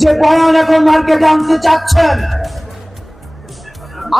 যে বয়ান এখন মার্কেটে আনতে চাচ্ছেন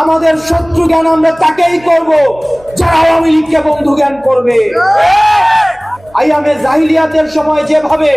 আমাদের শত্রু জ্ঞান আমরা তাকেই করব যারা আওয়ামী লীগকে বন্ধু জ্ঞান করবে। আইয়ামে জাহিলিয়াতের সময় যেভাবে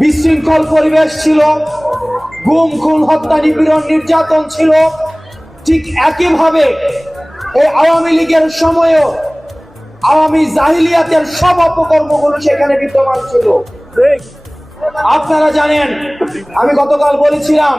বিশৃঙ্খল পরিবেশ ছিল গুম খুন হত্যা নিপীড়ন নির্যাতন ছিল ঠিক একইভাবে এই আওয়ামী লীগের সময়ও আওয়ামী জাহিলিয়াতের সব অপকর্মগুলো সেখানে বিদ্যমান ছিল। আপনারা জানেন, আমি গতকাল বলেছিলাম,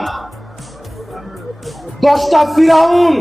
দশটা ফিরাউন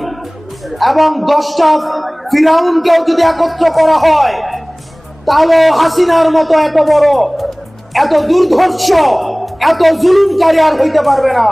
এবং দশটা ফিরাউনকেও যদি একত্র করা হয়, তাহলে হাসিনার মতো এত বড়, এত দুর্ধর্ষ, এত জুলুমকারী আর হইতে পারবে না।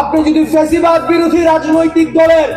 আপনি যদি ফেসিবাদ বিরোধী রাজনৈতিক দলের,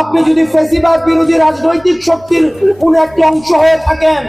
আপনি যদি ফেসিবাদ বিরোধী রাজনৈতিক শক্তির কোন একটি অংশ হয়ে থাকেন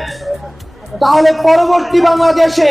তাহলে পরবর্তী বাংলাদেশে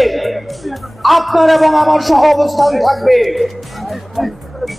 আপনার এবং আমার সহ অবস্থান থাকবে।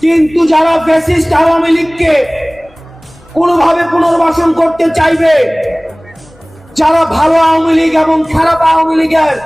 কিন্তু যারা ফ্যাসিস্ট আওয়ামী লীগকে কোনোভাবে পুনর্বাসন করতে চাইবে, যারা ভালো আওয়ামী লীগ এবং খারাপ আওয়ামী লীগের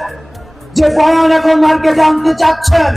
যে বয়ান এখন মার্কেটে আনতে চাচ্ছেন,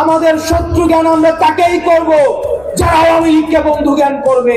আমাদের শত্রু জ্ঞান আমরা তাকেই করব যারা আওয়ামী লীগকে বন্ধু জ্ঞান করবে।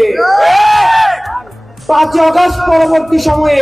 পাঁচ আগস্ট পরবর্তী সময়ে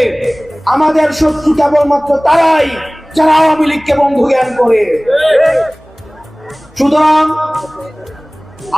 আমাদের শত্রু কেবলমাত্র তারাই যারা আওয়ামী লীগকে বন্ধু জ্ঞান করে। সুতরাং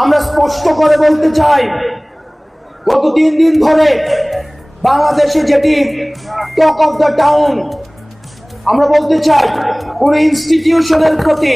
আমরা স্পষ্ট করে বলতে চাই, গত তিন দিন ধরে বাংলাদেশে যেটি টক অফ দ্য টাউন আমরা বলতে চাই, কোন ইনস্টিটিউশনের প্রতি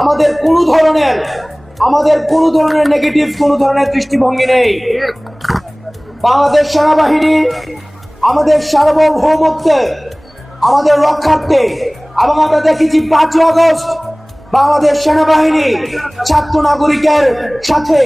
আমাদের কোনো ধরনের, আমাদের কোনো ধরনের নেগেটিভ কোনো ধরনের দৃষ্টিভঙ্গি নেই। বাংলাদেশ সেনাবাহিনী আমাদের সার্বভৌমত্বে, আমাদের রক্ষার্থে, এবং আমরা দেখেছি পাঁচই আগস্ট বাংলাদেশ সেনাবাহিনী ছাত্র নাগরিকের সাথে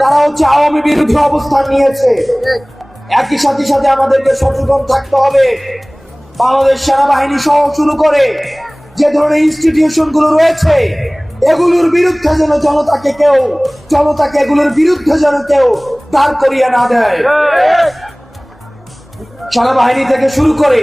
তারা হচ্ছে আওয়ামী বিরোধী অবস্থান নিয়েছে। একই সাথে সাথে আমাদেরকে সচেতন থাকতে হবে। বাংলাদেশ সেনাবাহিনী সহ শুরু করে যে ধরনের ইনস্টিটিউশনগুলো রয়েছে, এগুলোর বিরুদ্ধে যেন জনতাকে কেউ, জনতাকে এগুলোর বিরুদ্ধে যেন কেউ দাঁড় করিয়ে না দেয়। সেনাবাহিনী থেকে শুরু করে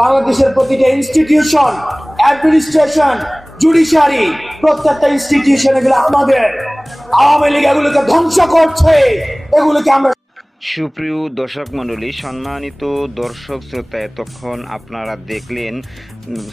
বাংলাদেশের প্রতিটা ইনস্টিটিউশন অ্যাডমিনিস্ট্রেশন জুডিশিয়ারি প্রত্যেকটা ইনস্টিটিউশন এগুলো আমাদের। আওয়ামী লীগ এগুলোকে ধ্বংস করছে। এগুলোকে আমরা সুপ্রিয় দর্শক মণ্ডলী, সম্মানিত দর্শক শ্রোতা, এতক্ষণ আপনারা দেখলেন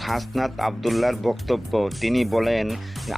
হাসনাত আবদুল্লার বক্তব্য। তিনি বলেন,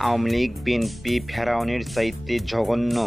আওয়ামী লীগ, বিএনপি, ফেরাউনের চাইতে জঘন্য।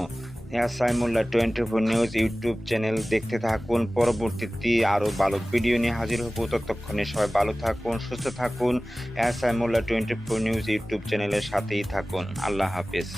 এসআইমুল্লাহ twenty four news YouTube channel দেখতে থাকুন। পরবর্তীতে আরও ভালো ভিডিও নিয়ে হাজির হব। ততক্ষণে সবাই ভালো থাকুন, সুস্থ থাকুন। হ্যাঁ Saimulla twenty four news YouTube চ্যানেলের সাথেই থাকুন। আল্লাহ হাফেজ।